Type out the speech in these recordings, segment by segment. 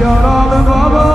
یاران بابا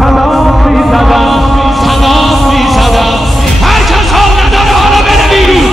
تناف می‌زدم تناف می‌زدم هر کس حال نداره حالا بره بیرون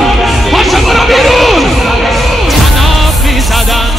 باشه برو بیرون. تناف می‌زدن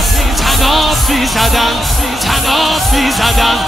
تناف می‌زدن تناف می‌زدن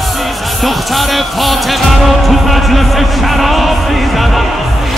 دختر فاطمه رو تو مجلس شراب می‌زدن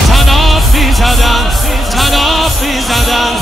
تناف می‌زدن تناف می‌زدن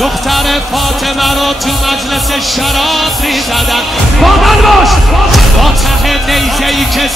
دختر فاطمه رو تو مجلس شراب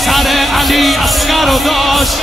سر علی اصغر رو داشت.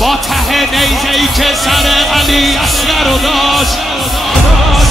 با ته نیزه ای که سر علی اصغر رو داشت.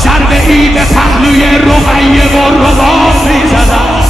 ضربه ای به پهلوی رقیه و رباب می‌زدن.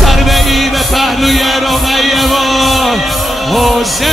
ضربه ای به پهلوی رقیه و حسین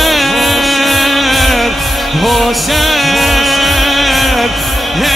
حسین.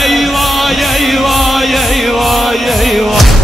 ای وای ای وای ای وای ای وای.